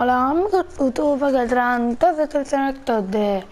Hola amigos YouTube, que traen todos estos directos de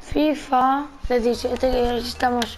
FIFA 17 que estamos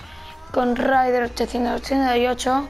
con Rider 888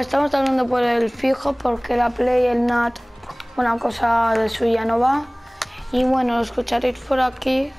Estamos hablando por el fijo porque la Play el NAT una cosa de suya no va. Y bueno, lo escucharéis por aquí.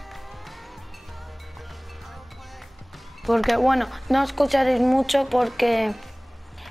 Porque bueno, no escucharéis mucho porque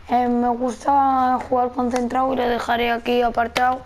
eh, me gusta jugar concentrado y lo dejaré aquí apartado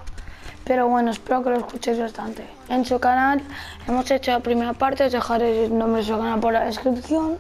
pero bueno, espero que lo escuchéis bastante. En su canal hemos hecho la primera parte, os dejaré el nombre de su canal por la descripción.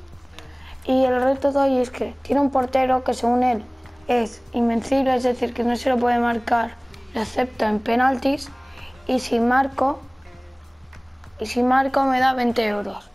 Y el reto de hoy es que tiene un portero que según él es invencible, es decir, que no se lo puede marcar, excepto en penaltis. Y si marco, y si marco me da 20 euros.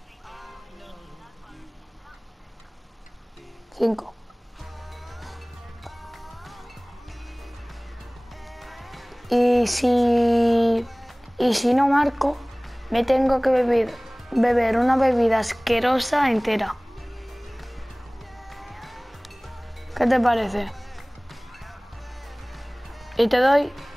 5. Y si, y si no marco, me tengo que beber, beber una bebida asquerosa entera. ¿Qué te parece? Y te doy...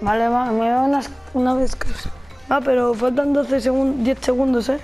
Vale, va, me veo una, vez que... Ah, pero faltan 12 segundos, 10 segundos, ¿eh?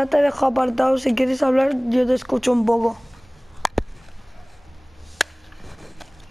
Ahora te dejo apartado. Si quieres hablar, yo te escucho un poco.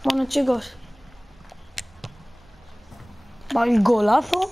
Bueno, chicos. Va el golazo.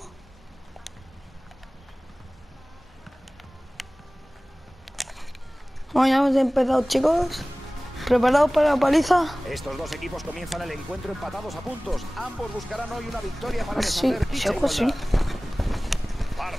Bueno, ya hemos empezado, chicos. ¿Preparados para la paliza? Estos dos equipos comienzan el encuentro empatados a puntos. Ambos buscarán hoy una victoria para sí, sí, sí.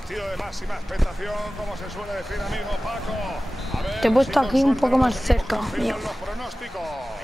Partido de máxima expectación, como se suele decir, amigo Paco. A ver Te he puesto si aquí un poco más cerca. confían los pronósticos.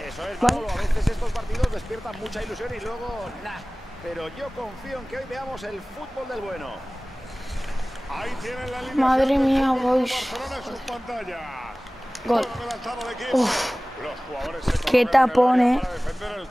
Eso es. A veces estos partidos despiertan mucha ilusión y luego, nada. Pero yo confío en que hoy veamos el fútbol del bueno. Ahí tienen la alineación Madre mía, boys. Gol. Uf. Los jugadores se Qué tapón, eh. para defender el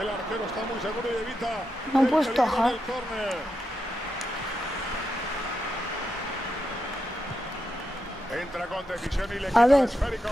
El arquero está muy seguro y evita No han puesto ajá. Entra con decisión y le A ver, esférico,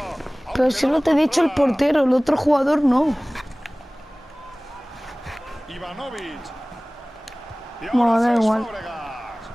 Pero si no te he dicho el portero, el otro jugador no. Ivanovic. Bueno, da igual.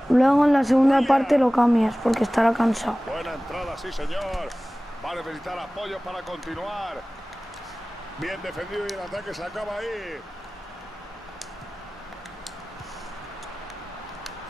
Luego en la segunda parte lo cambias porque estará cansado. Buena entrada, sí señor. Va a necesitar apoyo para continuar. Bien defendido y el ataque se acaba ahí.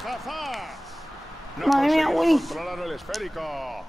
Jafá. No Madre mía, controlar el esférico.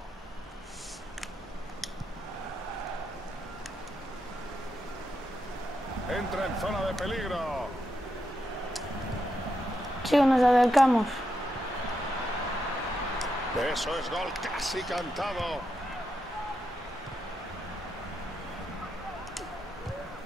Entra en zona de peligro. Chicos, nos acercamos. Eso es gol casi cantado.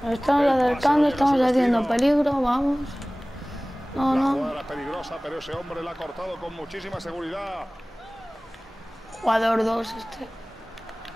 Nos estamos acercando, estamos haciendo peligro, vamos. No, no. jugada peligrosa, pero ese hombre la ha cortado con muchísima seguridad. Jugador 2 este.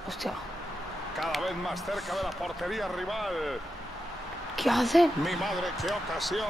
Hostia. Cada vez más cerca de la portería rival. ¿Qué hace? Mi madre, qué ocasión.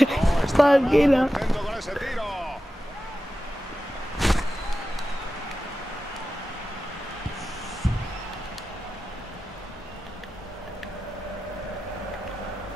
No está con ese tiro.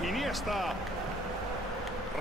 Iniesta.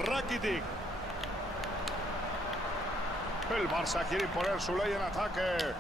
Rakitic. El Barça quiere imponer su ley en ataque.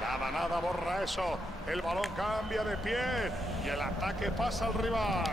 Nada, nada borra eso. El balón cambia de pie y el ataque pasa al rival.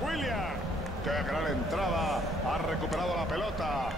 William. Qué gran entrada. Ha recuperado la pelota.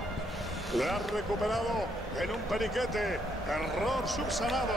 Le ha recuperado en un periquete. Error subsanado.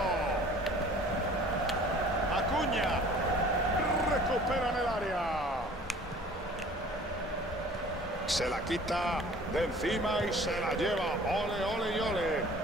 Acuña. Recupera en el área. Se la quita de encima y se la lleva. Ole, ole y ole.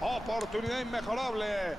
Oportunidad inmejorable.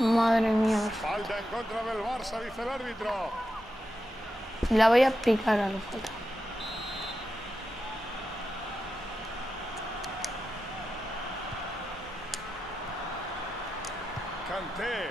Madre mía. Falta en contra del Barça, dice el árbitro. La voy a picar a la falta. Canté.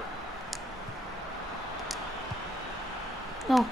No.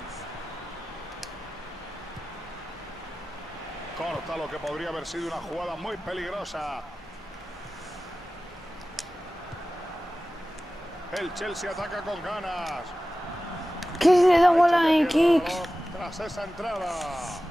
Corta lo que podría haber sido una jugada muy peligrosa. El Chelsea ataca con ganas. ¿Qué se le da bola en balón Tras esa entrada.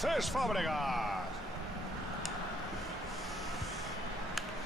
Cés Fábregas.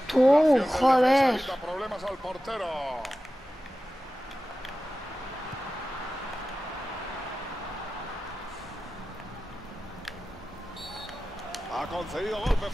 Tú, joder. problemas al portero.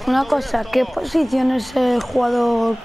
Una cosa. ¿qué posición es el jugador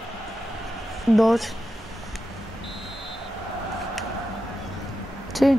2? Sí.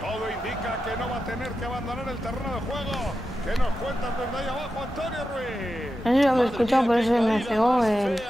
Todo indica que no va a tener que abandonar el terreno de juego. Que nos cuentan desde ahí abajo Antonio Ruiz. No sé si lo habéis escuchado, pero se me más el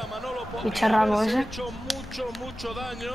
bicharraco ese. hecho mucho, mucho daño,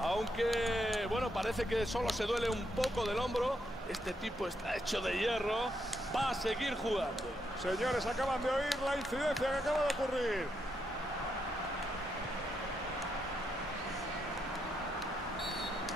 aunque, bueno, parece que solo se duele un poco del hombro. Este tipo está hecho de hierro, va a seguir jugando. Señores, acaban de oír la incidencia que acaba de ocurrir.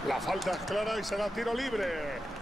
La falta es clara y será tiro libre.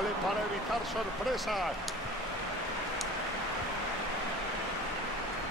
Sale para evitar sorpresas.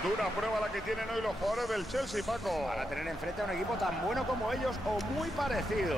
Dura prueba la que tienen hoy los jugadores del Chelsea, Paco. Para tener enfrente a un equipo tan bueno como ellos o muy parecido.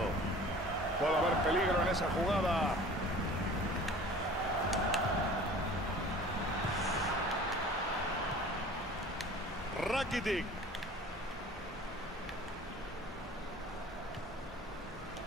Puede haber peligro en esa jugada. Rakitic.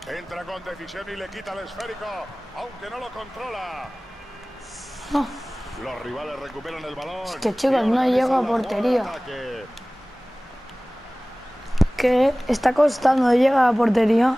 Entra con decisión y le quita el esférico, aunque no lo controla. No. Los rivales recuperan el balón. Es que, chicos, no llega a portería. Que está costando llegar a la portería.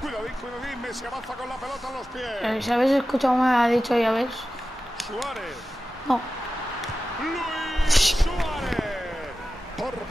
Cuidadín, cuidadín, Messi avanza con la pelota en los pies. Eh, Si habéis escuchado, me ha dicho, ya ves. Suárez. No. Luis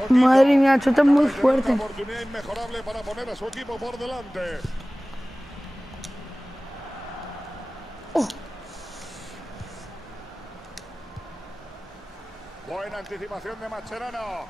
Madre mía, es muy fuerte. Oportunidad inmejorable para poner a su equipo por delante. Buena anticipación de Mascherano.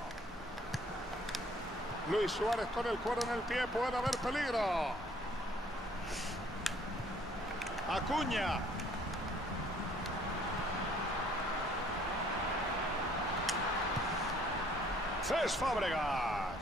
Luis Suárez con el cuero en el pie. Puede haber peligro. Acuña. Cés Fábregas.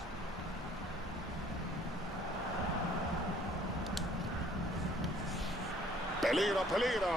Peligro, peligro.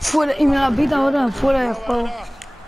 Fuera, y me la pita ahora fuera de juego.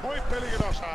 Muy peligrosa.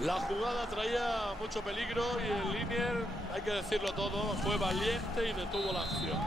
La jugada traía mucho peligro y el Linier, hay que decirlo todo, fue valiente y detuvo la acción.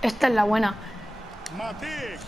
Esta es la buena. Matic.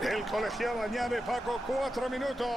El colegiado añade Paco cuatro minutos.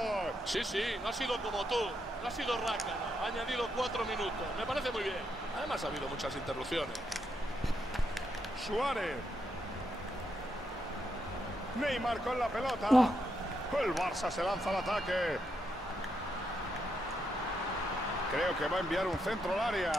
Sí, sí, no ha sido como tú, no ha sido rácano, ha añadido cuatro minutos, me parece muy bien. Además ha habido muchas interrupciones. Suárez. Neymar con la pelota. No. El Barça se lanza al ataque. Creo que va a enviar un centro al área.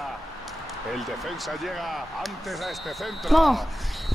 El defensa llega antes a este centro. No.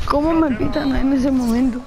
¿Cómo me pitan en ese momento?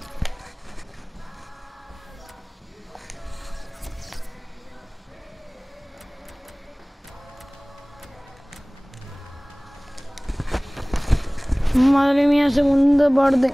Madre mía, segunda parte.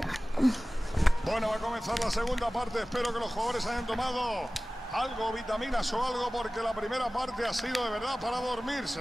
Bueno, va a comenzar la segunda parte. Espero que los jugadores hayan tomado algo, vitaminas o algo, porque la primera parte ha sido de verdad para dormirse.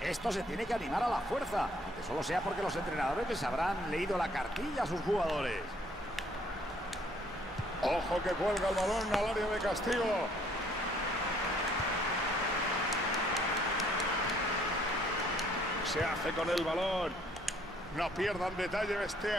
Esto se tiene que animar a la fuerza, aunque solo sea porque los entrenadores les habrán leído la cartilla a sus jugadores. Ojo que cuelga el balón al área de castigo. Se hace con el balón. No pierdan detalle de este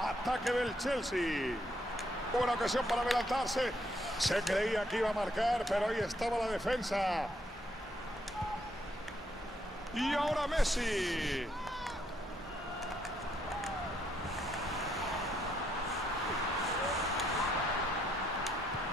ataque del Chelsea. Buena ocasión para adelantarse. Se creía que iba a marcar, pero ahí estaba la defensa. Y ahora Messi.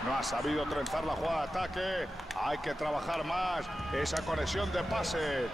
No ha sabido trenzar la jugada de ataque. Hay que trabajar más esa conexión de pase.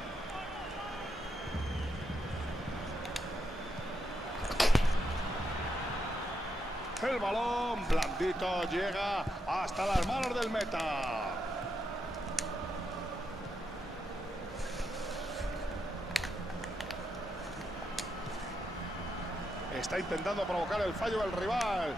El balón blandito llega hasta las manos del meta. Está intentando provocar el fallo del rival.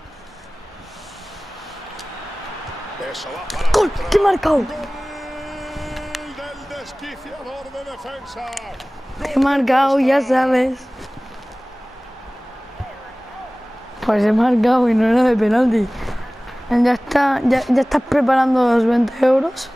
Eso va para ¡Gol! ¡Qué marcado! Gol del desquiciador de defensa. He marcado, ya sabes. Pues he marcado y no era de penalti. Ya, está, ya, ya estás preparando los 20 euros.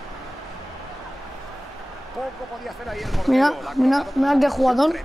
Poco podía hacer ahí el portero. Mira, mira, mira qué jugador.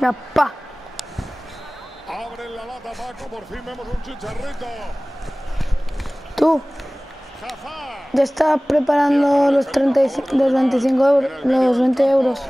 Ya, pa. Abren la lata, Paco. Por fin vemos un chicharrito. Tú, ya estás preparando los, 35, los 25 euros, los 20 euros.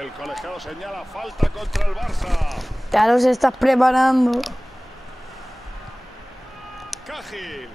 El colegiado señala falta contra el Barça. Ya los estás preparando. Cahill.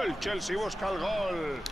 El Chelsea busca el gol.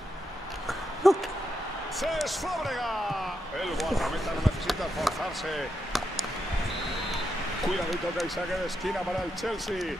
Cés Fábrega. El guardameta no necesita esforzarse. Cuidadito que hay saque de esquina para el Chelsea.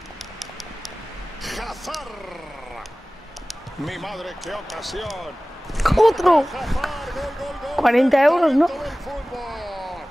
Hazard. Mi madre, qué ocasión. ¡Otro! Hazard, gol, gol, gol. 40 euros, ¿no? Todo el fútbol.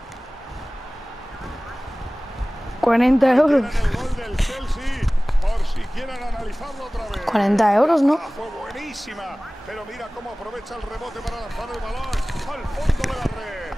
40 euros. Tienen el gol del Chelsea por si quieren analizarlo otra vez. 40 euros, ¿no? Fue buenísima, pero mira cómo aprovecha el rebote para lanzar el balón al fondo de la red.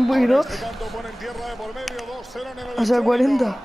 Bueno, canto pone en tierra de por medio, 2-0 en el o sea, electrónico. 40.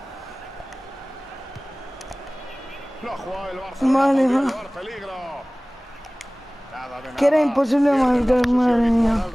La jugada del Barcelona Vale, va. llevar peligro. Nada de Que era imposible marcar, madre mía.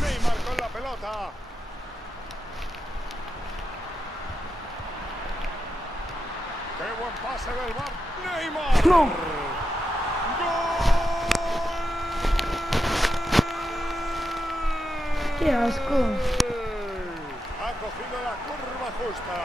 Neymar con la pelota. ¡Qué buen pase del Bar! ¡Neymar! No. Qué asco. Cogido la curva justa.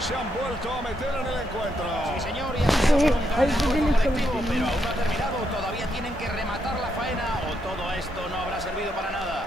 Se han vuelto a meter en el encuentro. Sí, señor, y un colectivo, pero aún no ha terminado. Todavía tienen que rematar la faena o todo esto no habrá servido para nada.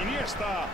Iniesta.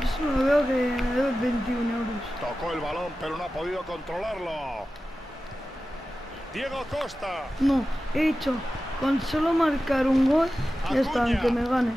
Yo solo veo que me debe 21 euros. Tocó el balón, pero no ha podido controlarlo. Diego Costa. No, he dicho, con solo marcar un gol, ya está, aunque me ganes.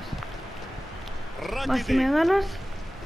Más si me ganas,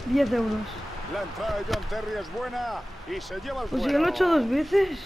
10 euros. La entrada de John Terry es buena y se lleva el Pues yo lo he hecho dos veces.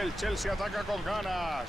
El Chelsea ataca con ganas.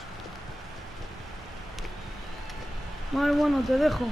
Vale, bueno, te dejo.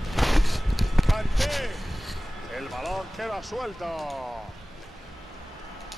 El balón queda suelto.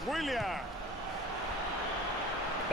William.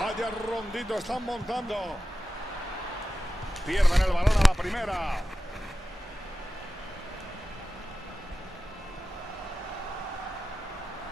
Vaya rondito están montando. Pierden el balón a la primera.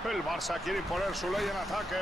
El Barça quiere imponer su ley en ataque.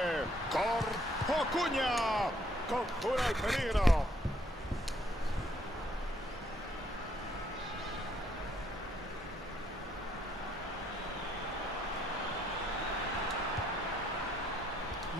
Cor Ocuña. Conjura el peligro.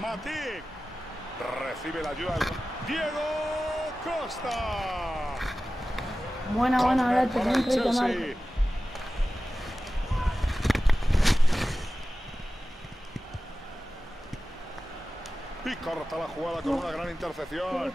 Matic. Recibe la ayuda. Diego Costa. Buena, buena, ahora te Para el tengo que llamar. Chelsea. Y corta la jugada con una gran intercepción.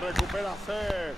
Recupera C.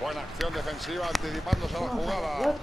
Buena acción defensiva anticipándose a la jugada.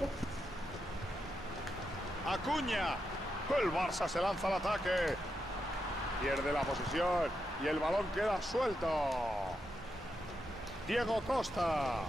Acuña. El Barça se lanza al ataque. Pierde la posición. Y el balón queda suelto. Diego Costa.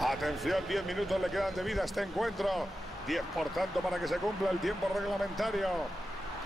Atención, 10 minutos le quedan de vida a este encuentro. 10 por tanto para que se cumpla el tiempo reglamentario.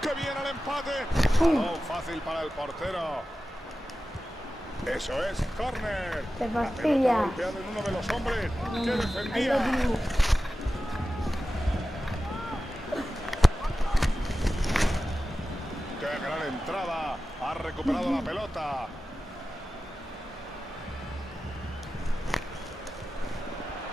¡Que viene el empate! Balón fácil para el portero. Eso es, córner. Te La fastidia. pelota golpeada en uno de los hombres que defendía. ¡Qué gran entrada! Ha recuperado la pelota.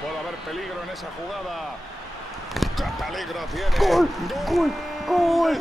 Puede haber peligro en esa jugada. ¡Qué peligro tiene! Gol, gol, gol.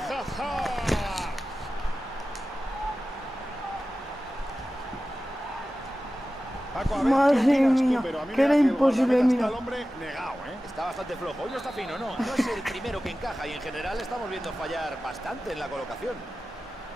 Madre mía, Pero a mí que era el imposible, mira. ¿eh? Está bastante flojo. Hoy no está fino, no. No es el primero que encaja y en general estamos viendo fallar bastante en la colocación.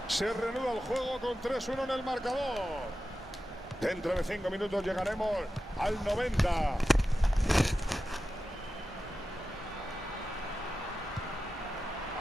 Se reanuda el juego con 3-1 en el marcador. Dentro de 5 minutos llegaremos al 90.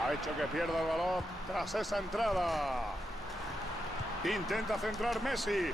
Ha hecho que pierda el balón tras esa entrada. Intenta centrar Messi.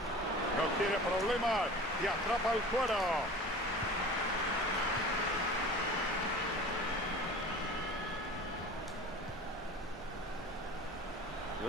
No quiere problemas y atrapa el cuero.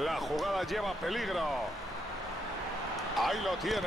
La jugada lleva peligro. Ahí lo tiene.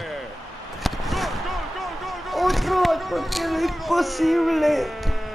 ¡Gol, gol, gol, gol! Otro, porque era imposible. ¡Gol!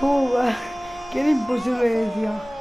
Tú, que era imposible, decía.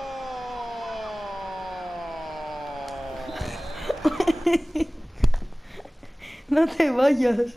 No te vayas.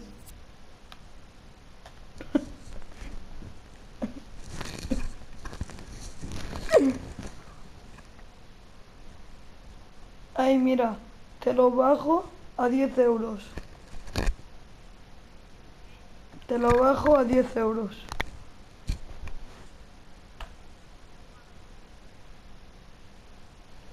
Ay, mira, te lo bajo a 10 euros. Te lo bajo a 10 euros.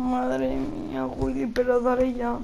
Madre mía, Willy, pero dale ya.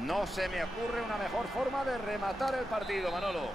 No se me ocurre una mejor forma de rematar el partido, Manolo.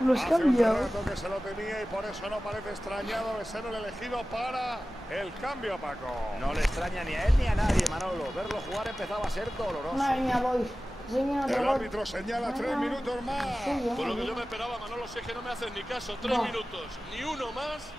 Lo has un cambiado. que se lo tenía y por eso no parece extrañado de ser el elegido para el cambio, Paco. No le extraña ni a él ni a nadie, Manolo. Verlo jugar empezaba a ser doloroso. Madre mía, voy. El árbitro señala tres minutos más. Sí, yo, Por lo que yo. me esperaba, Manolo, si es que no me hacen ni caso. Tres No. minutos. Ni uno más,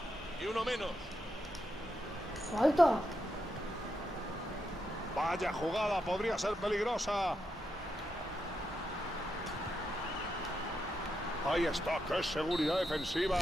ni uno menos. Falta. Vaya jugada, podría ser peligrosa. Ahí está, qué seguridad defensiva.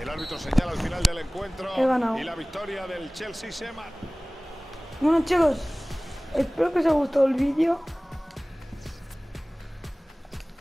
El árbitro señala al final del encuentro He ganado. y la victoria del Chelsea se marca. Bueno chicos, espero que os haya gustado el vídeo.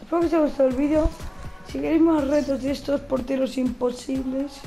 Espero que os haya gustado el vídeo. Si queréis más retos de estos porteros imposibles,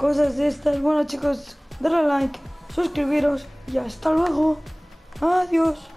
cosas de estas, bueno chicos, darle like, suscribiros y hasta luego. Adiós.